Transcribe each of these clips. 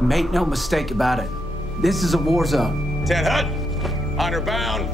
Make no mistake about it. This is a war zone. Ted Hutt, honor bound.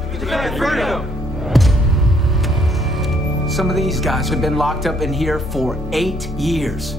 Some of these guys have been locked up in here for eight years.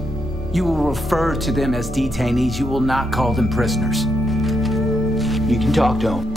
You will refer to them as detainees. You will not call them prisoners. You can talk to them,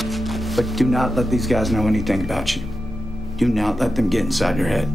but do not let these guys know anything about you. Do not let them get inside your head.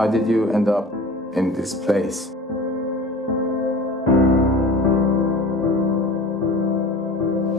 How did you end up in this place?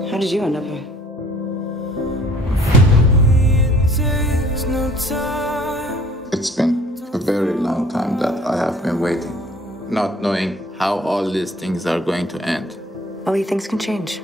How did you end up here? It's been a very long time that I have been waiting, not knowing how all these things are going to end. Oh, Only things can change.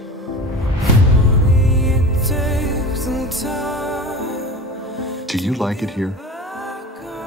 Do you like it here?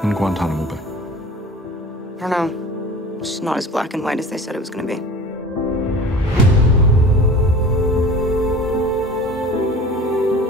In Guantanamo Bay? I don't know. It's not as black and white as they said it was going to be.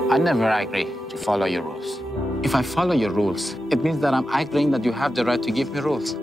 I never agree to follow your rules. If I follow your rules, it means that I'm agreeing that you have the right to give me rules,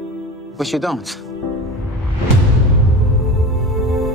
which you don't.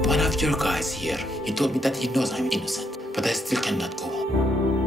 One of your guys here, he told me that he knows I'm innocent, but I still cannot go home.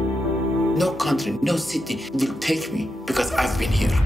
No country, no city will take me because I've been here.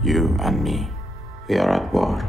You and me, we are at war.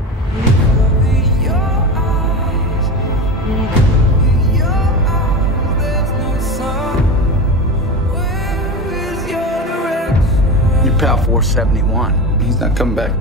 Your pal 471. He's not coming back.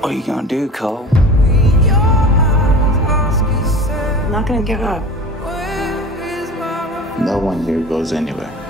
What are you gonna do, Cole? I'm not going to give up. No one here goes anywhere.